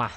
มา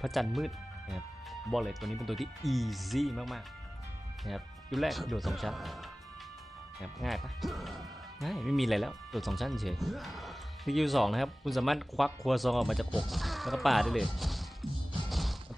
พระจันทร์มืดนะครับบอกเลยตัวนี้เป็นตัวที่ easy มากๆนะครับยุคแรกโดดสองชั้นนะครับง่ายปะง่ายไม่มีอะไรแล้วโดดสองชั้นเฉยสกิลสองนะครับคุณสามารถควักครัวซองออกมาจากอกแล้วก็ปาได้เลย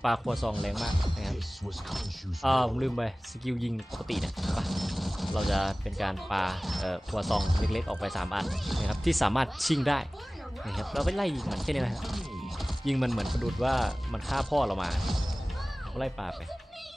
ปาครัวซองแรงมากนะครับอ่าผมลืมไปสกิลยิงปกตินะปะเราจะเป็นการปาเอ่อครัวซองเล็กๆออกไป3อันนะครับที่สามารถชิงได้นะครับเราไปไล่ยิงมันแค่นี้นะฮะ ยิงมันเหมือนประดุดว่ามันฆ่าพ่อเรามาเราไล่ปลาไป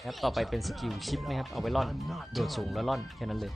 ครับต่อไปเป็นสกิลชิปนะครับเอาไว้ล่อนโดดสูงแล้วล่อนแค่นั้นเลย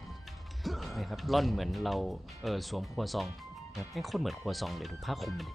นะครับล่อนเหมือนเราเออสวมครัวซองนะครับไม่โคตรเหมือนครัวซองเลยดูผ้าคลุมมันดิ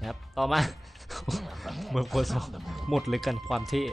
นะครับต่อมาเหมือนครัวซองหมดเลยกันความเท่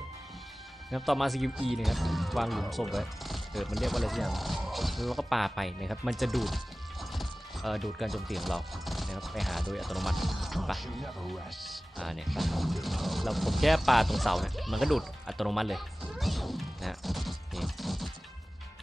นะครับต่อมาสกิล E นะครับวางหลุมศพไว้เออมันเรียกว่าอะไรสักอย่างแล้วก็ปาไปนะครับมันจะดูดเออดูดการโจมตีของเรา นะครับไปหาโดยอัตโนมัติไปอ่าเนี่ยเราผมแค่ปาตรงเสาเนี่ยมันก็ดูดอัตโนมัติเลยนะนี่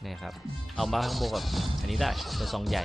นี่ครับเอามาคอมโบกับอันนี้ได้ตัวซองใหญ่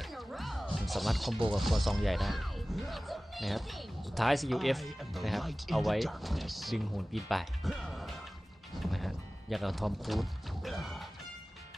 มันสามารถคอมโบกับตัวซองใหญ่ได้นะครับสุดท้ายสกิล F นะครับเอาไว้ดึงโหนปีดไปนะฮะอยากเอาทอมครูซ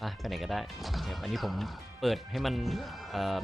อะไปไหนก็ได้นะครับอันนี้ผมเปิดให้มัน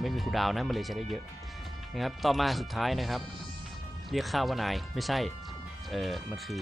ไม่มีคูดาวน์นะมันเลยใช้ได้เยอะ นะครับ ต่อมาสุดท้ายนะครับ เรียกข้าว่านายไม่ใช่ เออมันคือ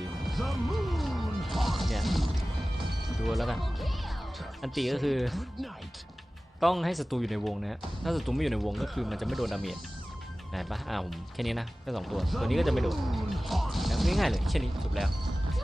เนี่ยดูแล้วกันอันตีก็คือต้องให้ศัตรูอยู่ในวงนะฮะถ้าศัตรูไม่อยู่ในวงก็คือมันจะไม่โดนดาเมจนะเห็นปะอ่าผมแค่นี้นะแค่สองตัวตัวนี้ก็จะไม่โดนนะง่ายๆเลยแค่นี้จบแล้ว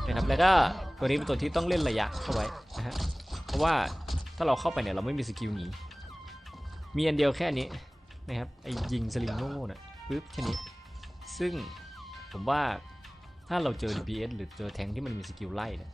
นะครับแล้วก็ตัวนี้เป็นตัวที่ต้องเล่นระยะเข้าไว้นะฮะเพราะว่าถ้าเราเข้าไปเนี่ยเราไม่มีสกิลหนีมีอันเดียวแค่นี้ นะครับไอ้ยิงสลิงโง่น่ะปึ๊บแค่นี้ซึ่งผมว่าถ้าเราเจอ DPS หรือเจอแทงที่มันมีสกิลไล่เนี่ย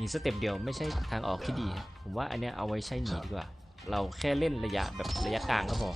มีสเต็ปเดียวไม่ใช่ทางออกที่ดี ผมว่าอันเนี้ยเอาไว้ใช้หนีดีกว่า เราแค่เล่นระยะแบบระยะกลางก็พอ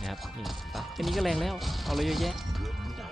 นะครับนี่ไปแค่นี้ก็แรงแล้ว เอาเลยเยอะแยะ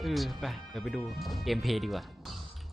เออไปเดี๋ยวไปดูเกมเพย์ดีกว่า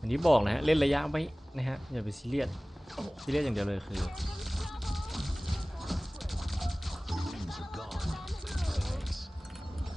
อันนี้บอกนะฮะเล่นระยะไว้นะฮะอย่าไปซีเรียสซีเรียสอย่างเดียวเลยคือ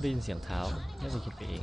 ได้ยินเสียงเท้าน่าจะคิดไปเอง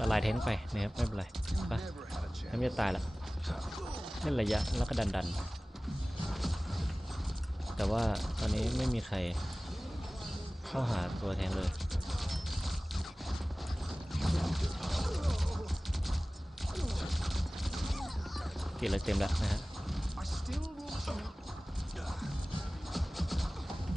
ละลายแทงค์ไปนะครับไม่เป็นไรไปถ้าไม่จะตายละเล่นระยะแล้วก็ดันดันแต่ว่าตอนนี้ไม่มีใคร เข้าหาตัวแทงเลยเกลียดเลยเต็มแล้วนะฮะ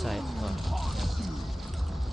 ใช่ก่อน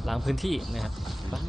ล้างพื้นที่นะครับปะ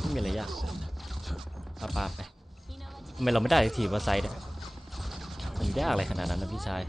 ไม่มีอะไรยากปาปาไปทำไมเราไม่ได้ทีว่าไซด์เนี่ยมันยากอะไรขนาดนั้นนะพี่ชาย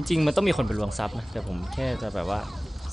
จริงๆ มันต้องมีคนไปลวงซับนะ แต่ผมแค่จะแบบว่า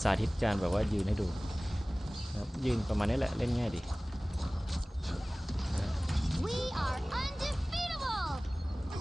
สาธิตการแบบว่ายืนให้ดูนะครับยืนประมาณนี้แหละ เล่นง่ายดี We are undefeatable.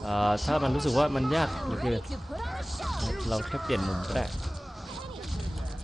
เอ่อถ้ามันรู้สึกว่ามันยากเหรือเกิน To put on a show. เราแค่เปลี่ยนมุมก็ได้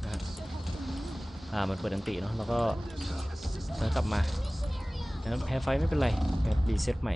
นะฮะอ่ามันเปิดอันติเนาะแล้วก็แล้วกลับมานะครับแพ้ไฟไม่เป็นไรแบบรีเซ็ตใหม่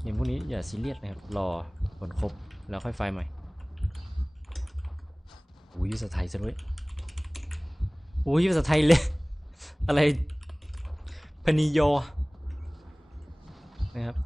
เกมพวกนี้อย่าซีเรียสนะครับ รอผลครบ แล้วค่อยไฟใหม่อุ้ยภาษาไทยซะด้วยอุ้ยภาษาไทยเลย อะไรพนิโยนะครับ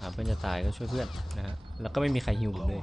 อ่าเพื่อนจะตายก็ช่วยเพื่อนนะฮะแล้วก็ไม่มีใครฮิวผมเลย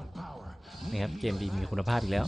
นะครับเกมดีมีคุณภาพอีกแล้ว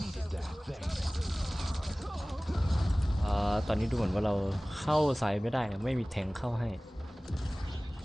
อ่อตอนนี้ดูเหมือนว่าเราเข้าไซด์ไม่ได้นะไม่มีแทงเข้าให้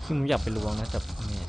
คือผมอยากไปลวงนะแต่เนี่ย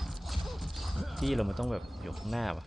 ที่เรามันต้องแบบอยู่ข้างหน้าว่ะ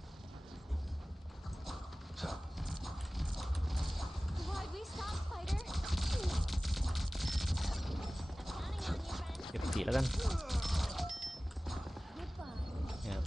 Why'd we stop, Spider? เก็บตีแล้วกัน Goodbye. เนี่ยครับ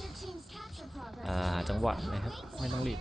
Your team's capture progress. อ่าหาจังหวะนะครับ ไม่ต้องรีบ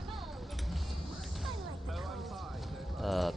เออ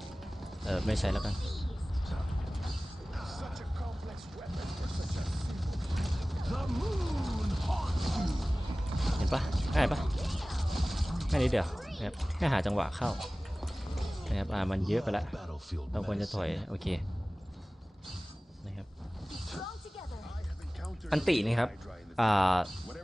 เออไม่ใช่แล้วกัน เห็นปะง่ายปะแค่นี้เดียวแค่หาจังหวะเข้านะครับอ่ามันเยอะไปละเราควรจะถอยโอเคนะครับอันตินะครับอ่า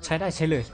ใช้ได้ใช้เลย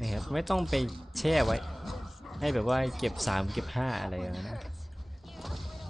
นะครับไม่ต้องไปแช่ไว้ ให้แบบว่าเก็บ 3 เก็บ 5 อะไรอย่างนั้น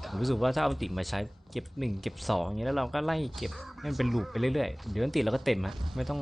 ผรู้สึกว่าถ้าเอาติมาใช้ ก็บ1เก็บ2อย่างเงี้แล้วเราก็ไล่เก็บให้มันเป็นลูปไปเรื่อยๆเดี๋ยวอันติเราก็เต็มอะไม่ต้อง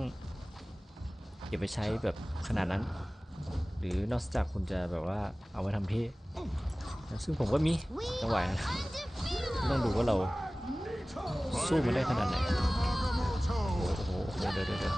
เก็บไปใช้แบบขนาดนั้น หรือนอกจากคุณจะแบบว่าเอาไว้ทำเท่ซึ่งผมก็มีจังหวะนะต้องดูว่าเราสู้มันได้ขนาดไหนโอ้โหโอ้โหเดี๋ยวเดี๋ยว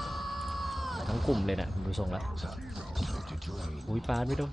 ทั้งกลุ่มเลยนะดูทรงแล้วอุ้ยปาดไม่โดน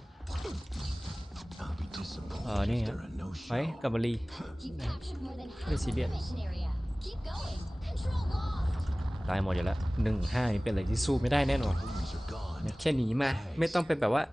I'll be disappointed Ờ, nè. if there are no ไป show. กับบาลี You captured more than half Cái gì the điện? mission area. Keep going. Control lost. ตายหมดอยู่แล้วหนึ่งห้านี่เป็นอะไรที่สู้ไม่ได้แน่นอน Wings are gone. เนี่ยแค่หนีมาไม่ต้องไปแบบว่า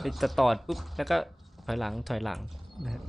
ไปตะตอดปุ๊บแล้วก็ถอยหลังถอยหลังนะฮะ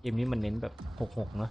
เกมนี้มันเน้นแบบหกหกเนาะ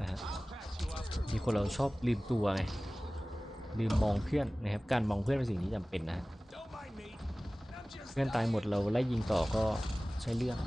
นะฮะมีคนเราชอบลืมตัวไงลืมมองเพื่อนนะครับการมองเพื่อนเป็นสิ่งที่จำเป็นนะฮะเพื่อนตายหมดเราไล่ยิงต่อก็ ใช้เรื่อง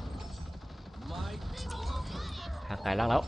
หักกายล่างแล้ว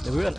เดี๋ยวเพื่อน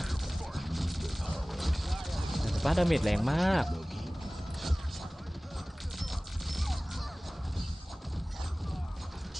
แต่บ้านดาเมจแรงมาก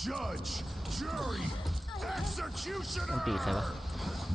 Judge, jury, executioner. อันตีใครวะ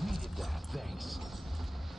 Needed that, thanks.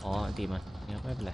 อ๋ออันตีมันเนี่ยไม่เป็นไร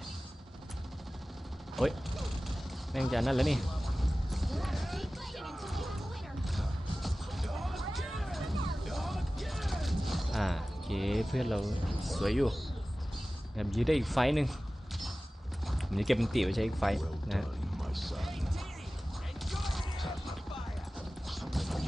โอ้ยแม่งจะนั่นแล้วนี่ พื่อนเราสวยอยู่แบบยืดได้อีกไฟหนึ่งผมจะเก็บมันตีไว้ใช้อีกไฟนะ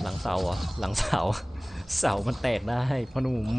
หลังเสาเหรอหลังเสาเสามันแตกได้พ่อหนุ่ม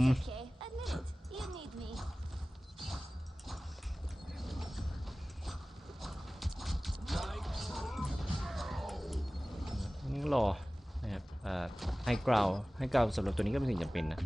นะครับไฮกราวไฮกราวสำหรับตัวนี้ก็เป็นสิ่งจำเป็นนะ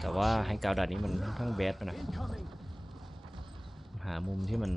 แต่ว่าไฮกราวดัดนี้มันค่อนข้างแบดไปหน่อยหามุมที่มัน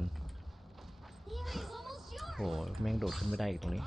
Hearing's almost yours. โหแม่งโดดขึ้นไม่ได้อีกตรงนี้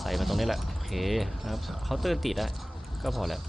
ใส่มาตรงนี้แหละ โอเคครับเคาน์เตอร์ติดได้ก็พอแล้ว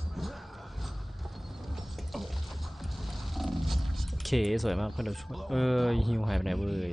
โอเค สวยมากเพื่อนเราช่วยเออฮิวหายไปไหนเว้ย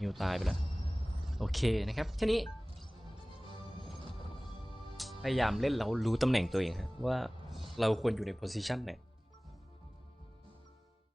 ฮิวตายไปแล้วโอเคนะครับแค่นี้ พยายามเล่นเรารู้ตำแหน่งตัวเองฮะว่าเราควรอยู่ในโพสิชันไหน